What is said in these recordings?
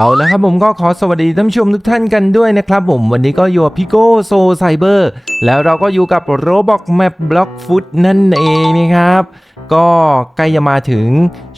เอาล้วครับผมก็ขอสวัสดีท่านผู้ชมทุกท่านกันด้วยนะครับผมวันนี้ก็อยู่กับพี่โก้โซไซเบอร์แล้วเราก็อยู่กับโรบอกแมปบล็อกฟุตนั่นเองนะครับ ก็ใกล้จะมาถึง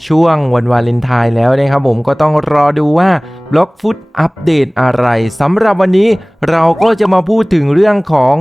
ช่วงวันวาเลนไทน์แล้วนะครับผมก็ต้องรอดูว่าบล็อกฟุตอัปเดตอะไรสำหรับวันนี้เราก็จะมาพูดถึงเรื่องของ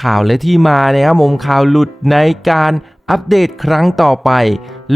ข่าวและที่มานะครับผมข่าวหลุดในการอัปเดตครั้งต่อไป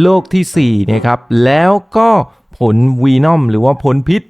โลกที่4นะครับแล้วก็ผลวีนอมหรือว่าผลพิษ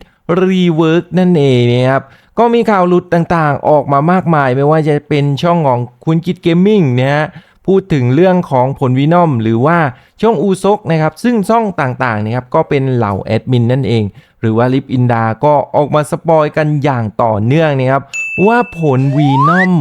รีเวิร์กนั่นเองนะครับก็มีข่าวหลุดต่างๆ ออกมามากมาย ไม่ว่าจะเป็นช่องของคุณกิจเกมมิ่งนะฮะพูดถึงเรื่องของผลวีนอมหรือว่าช่องอูซกนะครับซึ่งช่องต่างๆนะครับก็เป็นเหล่าแอดมินนั่นเอง หรือว่าลิฟอินดาก็ออกมาสปอยกันอย่างต่อเนื่องนะครับว่าผลวีนอม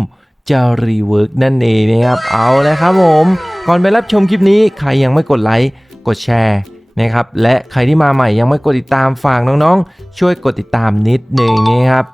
จะรีเวิร์กนั่นเองนะครับเอาเลยครับผม ก่อนไปรับชมคลิปนี้ ใครยังไม่กดไลค์กดแชร์ นะครับและใครที่มาใหม่ยังไม่กดติดตามฝากน้องๆ ช่วยกดติดตามนิดหนึ่งนะครับ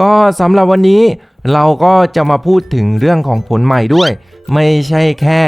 ก็สำหรับวันนี้เราก็จะมาพูดถึงเรื่องของผลใหม่ด้วย ไม่ใช่แค่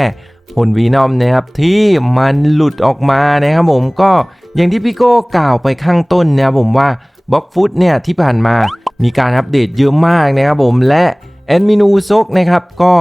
ผลวีนอมนะครับที่มันหลุดออกมานะครับผมก็อย่างที่พี่โก้กล่าวไปข้างต้นนะครับผมว่าบล็อกฟุตเนี่ยที่ผ่านมามีการอัปเดตเยอะมากนะครับผมและแอดมินูซกนะครับก็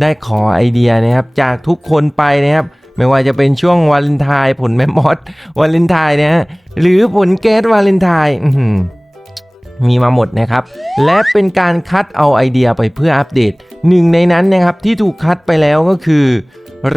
ได้ขอไอเดียนะครับจากทุกคนไปนะครับ ไม่ว่าจะเป็นช่วงวาเลนไทน์ผลแม่มอสวาเลนไทน์นะฮะหรือผลแก๊สวาเลนไทน์อื้อหือมีมาหมดนะครับ และเป็นการคัดเอาไอเดียไปเพื่ออัปเดตหนึ่งในนั้นนะครับที่ถูกคัดไปแล้วก็คือ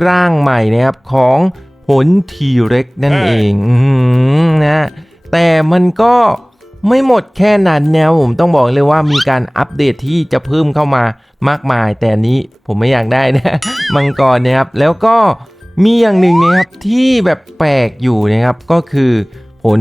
ร่างใหม่นะครับของผลทีเร็กนั่นเองอื้อหือนะแต่มันก็ไม่หมดแค่นั้นนะผมต้องบอกเลยว่ามีการอัปเดตที่จะเพิ่มเข้ามามากมาย แต่อันนี้ผมไม่อยากได้นะมังกรนะครับแล้วก็ มีอย่างหนึ่งนะครับที่แบบแปลกอยู่นะครับก็คือผล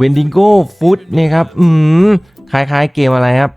Wendigo Foot นะครับอืมคล้ายๆเกมอะไรครับ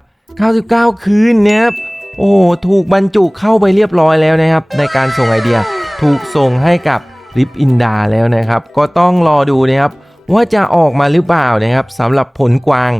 99 คืนนะครับโอ้ถูกบรรจุเข้าไปเรียบร้อยแล้วนะครับ ในการส่งไอเดียถูกส่งให้กับลิปอินดาแล้วนะครับ ก็ต้องรอดูนะครับ ว่าจะออกมาหรือเปล่านะครับสำหรับผลกวาง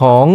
ของ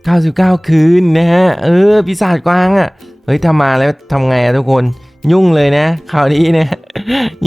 99 คืนนะฮะเออปีศาจกวางอะ่ะเฮ้ยถ้ามาแล้วทำไงอะทุกคน ยุ่งเลยนะคราวนี้นะ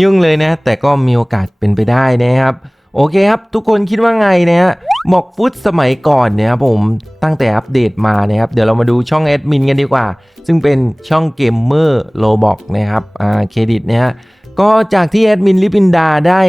ยุ่งเลยนะ แต่ก็มีโอกาสเป็นไปได้นะครับ โอเคครับ ทุกคนคิดว่าไงนะฮะบอกฟุตสมัยก่อนเนี่ยครับผมตั้งแต่อัปเดตมานะครับ เดี๋ยวเรามาดูช่องแอดมินกันดีกว่า ซึ่งเป็นช่องเกมเมอร์โลบอกนะครับอ่าเครดิตนะฮะก็จากที่แอดมินลิปินดาได้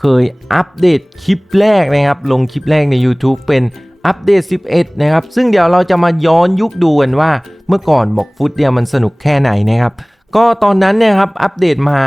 เคยอัปเดตคลิปแรกนะครับ ลงคลิปแรกใน YouTube เป็นอัปเดต 11 นะครับ ซึ่งเดี๋ยวเราจะมาย้อนยุคดูกันว่า เมื่อก่อนบอกฟุตเนี่ยมันสนุกแค่ไหนนะครับ ก็ตอนนั้นเนี่ยครับอัปเดตมา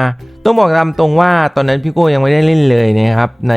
ต้องบอกตามตรงว่าตอนนั้นพี่โก้ยังไม่ได้เล่นเลยนะครับใน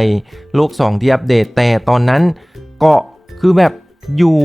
โลก 2 ที่อัปเดต แต่ตอนนั้นเกาะคือแบบอยู่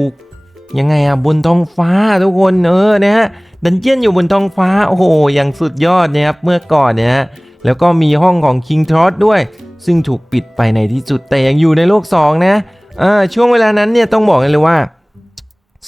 ยังไงอะบนท้องฟ้าทุกคนเออนะฮะดันเจียนอยู่บนท้องฟ้าโอ้โหอย่างสุดยอดนะครับเมื่อก่อนเนี่ยฮะแล้วก็มีห้องของ King t r o t ด้วย ซึ่งถูกปิดไปในที่สุดแต่ยังอยู่ในโลก 2 นะอ่าช่วงเวลานั้นเนี่ยต้องบอกเลยว่า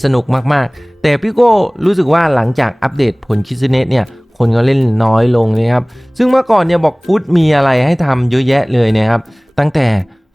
สนุกมากๆ แต่พี่โก้รู้สึกว่าหลังจากอัปเดตผลคิสเนตเนี่ย คนก็เล่นน้อยลงนะครับ ซึ่งเมื่อก่อนเนี่ยบอกฟุตมีอะไรให้ทำเยอะแยะเลยนะครับ ตั้งแต่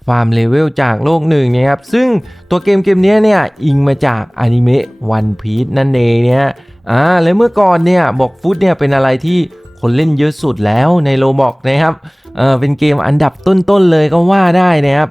ฟาร์มเลเวลจากโลกหนึ่งนะครับ ซึ่งตัวเกมเกมนี้เนี่ยอิงมาจากอนิเมะวันพี e นั่นเองเนี่ยอ่าและเมื่อก่อนเนี่ยบอกฟุตเนี่ยเป็นอะไรที่คนเล่นเยอะสุดแล้วในโลบอกนะครับเออเป็นเกมอันดับต้นๆเลยก็ว่าได้นะครับ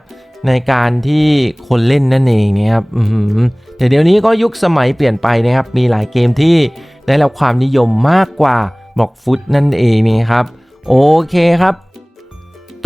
ในการที่คนเล่นนั่นเองนะครับอือหือแต่เดี๋ยวนี้ก็ยุคสมัยเปลี่ยนไปนะครับ มีหลายเกมที่ได้รับความนิยมมากกว่า บล็อกฟุตนั่นเองนี่ครับ โอเคครับ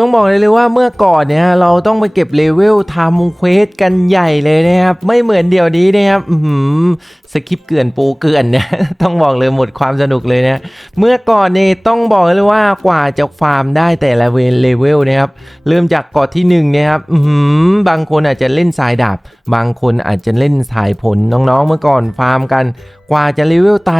ต้องบอกเลยเลยว่าเมื่อก่อนเนี่ยเราต้องไปเก็บเลเวลทำเควสกันใหญ่เลยนะครับ ไม่เหมือนเดี๋ยวนี้นะครับอื้อหือสคริปเกลื่อนปูเกลื่อนเนี่ยต้องบอกเลยหมดความสนุกเลยนะเมื่อก่อนเนี่ยต้องบอกเลยว่ากว่าจะฟาร์มได้แต่ละเวลเลเวลนะครับเริ่มจากกาะที่1นึ่งนี่ยครับอื้อหือบางคนอาจจะเล่นสายดาบ บางคนอาจจะเล่นสายผลน้องๆ เมื่อก่อนฟาร์มกัน กว่าจะเลเวลตั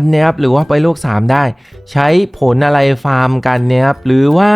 นนะครับหรือว่าไปโลก 3 ได้ ใช้ผลอะไรฟาร์มกันนะครับหรือว่า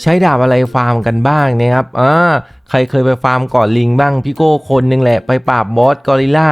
ใช้ดาบอะไรฟาร์มกันบ้างนะครับอ่าใครเคยไปฟาร์มเกาะลิงบ้างพี่โก้คนหนึ่งแหละไปปราบบอสกอริลลา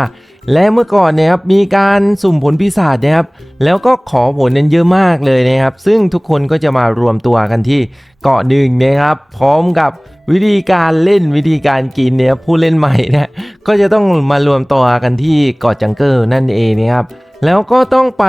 และเมื่อก่อนเนี่ยครับมีการสุ่มผลปีศาจนะครับแล้วก็ขอผลนั้นเยอะมากเลยนะครับ ซึ่งทุกคนก็จะมารวมตัวกันที่เกาะหนึ่งนะครับ พร้อมกับวิธีการเล่นวิธีการกินเนี่ยผู้เล่นใหม่นะก็จะต้องมารวมตัวกันที่เกาะจังเกิลนั่นเองนะครับแล้วก็ต้องไป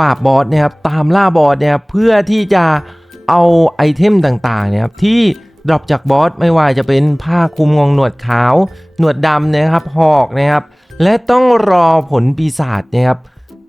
ปราบบอสนะครับตามล่าบอสนะครับเพื่อที่จะ เอาไอเทมต่างๆเนี่ยครับที่ดรอปจากบอสไม่ว่าจะเป็นผ้าคลุมงองหนวดขาว หนวดดำนะครับหอกนะครับ และต้องรอผลปีศาจนะครับ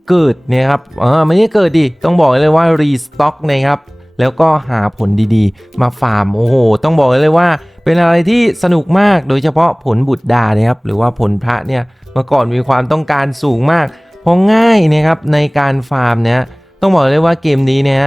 เกิดนะครับเออไม่ใช่เกิดดิต้องบอกเลยว่ารีสต็อกนะครับแล้วก็หาผลดีๆ มาฟาร์มโอ้โห ต้องบอกเลยว่า เป็นอะไรที่สนุกมากโดยเฉพาะผลบุตรดานะครับ หรือว่าผลพระเนี่ยเมื่อก่อนมีความต้องการสูงมากเพราะง่ายนะครับในการฟาร์มเนี่ย ต้องบอกเลยว่าเกมนี้เนี่ย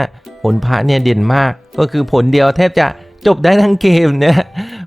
ผลพระเนี่ยเด่นมาก ก็คือผลเดียวแทบจะจบได้ทั้งเกมเนี่ย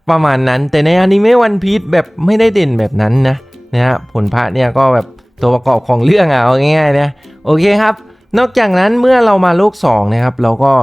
ประมาณนั้นแต่ในอนิเมะวันพีชแบบไม่ได้เด่นแบบนั้นนะนะฮะผลพระเนี่ยก็แบบตัวประกอบของเรื่องอะเอาง่ายๆนะโอเคครับ นอกจากนั้นเมื่อเรามาโลก2นะครับเราก็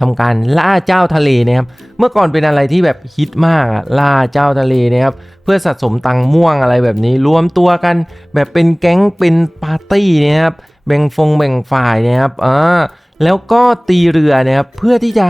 ทำการล่าเจ้าทะเลนะครับ เมื่อก่อนเป็นอะไรที่แบบฮิตมากอะล่าเจ้าทะเลนะครับ เพื่อสะสมตังม่วงอะไรแบบนี้ รวมตัวกันแบบเป็นแก๊งเป็นปาร์ตี้นะครับ แบ่งฟงแบ่งฝ่ายนะครับ อ่า แล้วก็ตีเรือนะครับ เพื่อที่จะ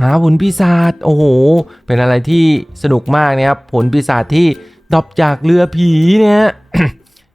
หาผลปีศาจ โอ้โห เป็นอะไรที่สนุกมากนะครับ ผลปีศาจที่ดรอปจากเรือผีเนี่ย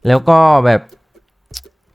แล้วก็แบบ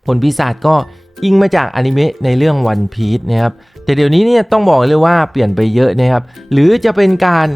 ผลปีศาจก็อิงมาจากอนิเมะในเรื่องวันพี e นะครับ แต่เดี๋ยวนี้เนี่ยต้องบอกเลยว่าเปลี่ยนไปเยอะนะครับ หรือจะเป็นการ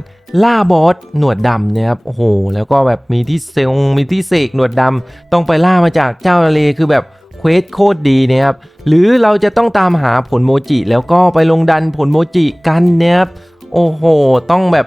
ล่าบอสหนวดดำนะครับโอ้โหแล้วก็แบบมีที่เซงมีที่เสกหนวดดำต้องไปล่ามาจากเจ้าทะเลคือแบบเควสโคตรดีนะครับหรือเราจะต้องตามหาผลโมจิ แล้วก็ไปลงดันผลโมจิกันนะครับโอ้โห ต้องแบบ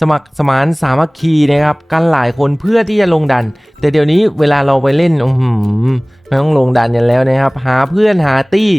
สมัครสมานสามัคคีนะครับกันหลายคนเพื่อที่จะลงดัน แต่เดี๋ยวนี้เวลาเราไปเล่นอือหือไม่ต้องลงดันกันแล้วนะครับ หาเพื่อนหาตี้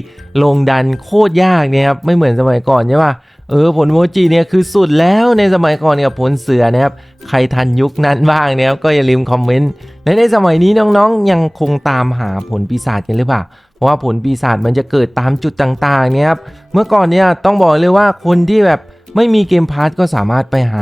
ลงดันโคตรยากเนี่ยครับไม่เหมือนสมัยก่อนใช่ปะเออผลโมจิเนี่ยคือสุดแล้วในสมัยก่อนเนี่ยผลเสือนะครับใครทันยุคนั้นบ้างเนี่ยครับก็อย่าลืมคอมเมนต์และในสมัยนี้น้องๆ ยังคงตามหาผลปีศาจกันหรือเปล่าเพราะว่าผลปีศาจมันจะเกิดตามจุดต่างๆเนี่ยครับเมื่อก่อนเนี่ยต้องบอกเลยว่าคนที่แบบไม่มีเกมพาร์ทก็สามารถไปหา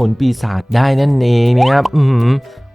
ผลปีศาจได้นั่นเองนะครับอือหือ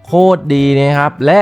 โคตรดีนะครับ และ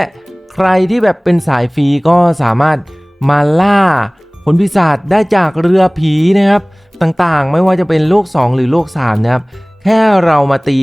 ใครที่แบบเป็นสายฟรีก็สามารถมาล่าผลปีศาจได้จากเรือผีนะครับ ต่างๆ ไม่ว่าจะเป็นโลก 2 หรือโลก 3 นะครับ แค่เรามาตี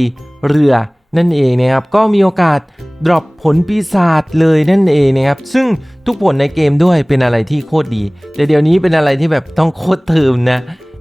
เรือนั่นเองนะครับ ก็มีโอกาสดรอปผลปีศาจเลยนั่นเองนะครับ ซึ่งทุกผลในเกมด้วยเป็นอะไรที่โคตรดี แต่เดี๋ยวนี้เป็นอะไรที่แบบต้องโคตรเติมนะ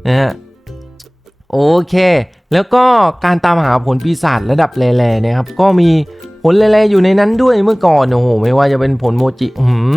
นะฮะ โอเค แล้วก็การตามหาผลปีศาจระดับแร่ๆนะครับ ก็มีผลแร่ๆอยู่ในนั้นด้วยเมื่อก่อนโอ้โห ไม่ว่าจะเป็นผลโมจิอื้อหือ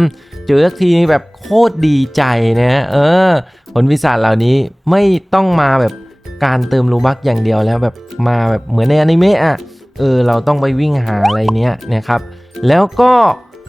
เจอสักทีนี่แบบโคตรดีใจนะเออ ผลปีศาจเหล่านี้ไม่ต้องมาแบบการเติมรูบักอย่างเดียวแล้วแบบมาแบบเหมือนในอนิเมะอะเออเราต้องไปวิ่งหาอะไรเนี้ยนะครับ แล้วก็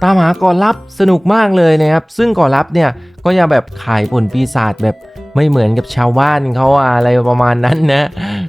ตามหาก่อนลับสนุกมากเลยนะครับ ซึ่งก่อนลับเนี่ยก็จะแบบขายผลปีศาจแบบ ไม่เหมือนกับชาวบ้านเขาอะไรประมาณนั้นนะ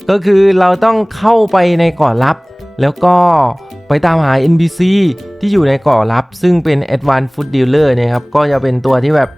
ก็คือเราต้องเข้าไปในก่อนลับ แล้วก็ไปตามหา NPC ที่อยู่ในก่อลับ ซึ่งเป็น Advanced Food Dealer นะครับ ก็จะเป็นตัวที่แบบ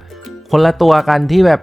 คนละตัวกันที่แบบ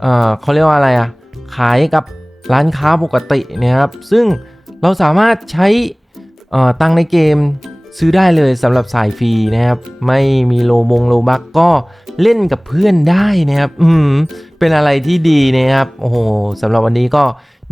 เอ่อเขาเรียกว่าอะไรอะขายกับร้านค้าปกตินะครับ ซึ่งเราสามารถใช้ตังในเกมซื้อได้เลยสำหรับสายฟรีนะครับ ไม่มีโลบงโลบักก็ เล่นกับเพื่อนได้นะครับ อืม เป็นอะไรที่ดีนะครับ โอ้โหสำหรับวันนี้ก็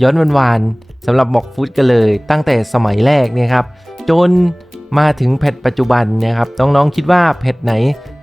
ย้อนวันวานสำหรับบอกฟุตกันเลย ตั้งแต่สมัยแรกเนะครับ จนมาถึงแพทปัจจุบันนะครับ น้องๆคิดว่าแพทไหน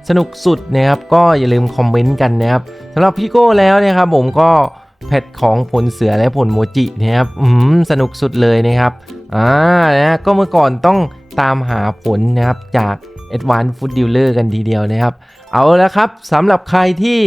สนุกสุดนะครับ ก็อย่าลืมคอมเมนต์กันนะครับสำหรับพี่โก้แล้วนะครับผมก็แพทของผลเสือและผลโมจินะครับอืมสนุกสุดเลยนะครับอ่านะก็เมื่อก่อนต้องตามหาผลนะครับจาก a d v a n c e Food Dealer กันทีเดียวนะครับ เอาละครับสำหรับใครที่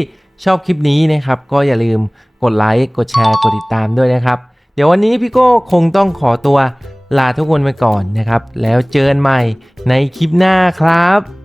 ชอบคลิปนี้นะครับ ก็อย่าลืมกดไลค์กดแชร์กดติดตามด้วยนะครับ เดี๋ยววันนี้พี่โก้คงต้องขอตัวลาทุกคนไปก่อนนะครับ แล้วเจอกันใหม่ในคลิปหน้าครับ